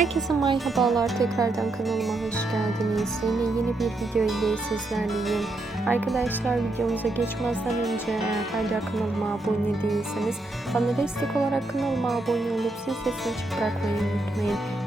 Herkese merhabalar. Tekrardan kanalıma hoş geldiniz. Yine yeni bir video ile sizlerleyim. Arkadaşlar videomuza geçmezden önce eğer hala kanalıma abone değilseniz bana destek olarak kanalıma abone olup zil sesini bırakmayı.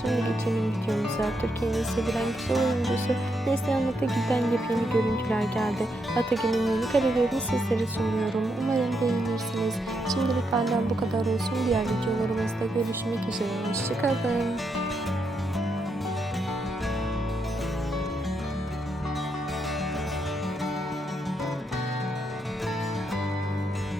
Şimdi geçelim videomuza. Türkiye'nin sevilen güzel oyuncusu Neslihan Atagül'den yepyeni görüntüler geldi. Atagül'ün yeni karelerini sizlere sunuyorum. Umarım beğenirsiniz. Şimdilik benden bu kadar olsun. Diğer videolarımızda görüşmek üzere. Hoşçakalın.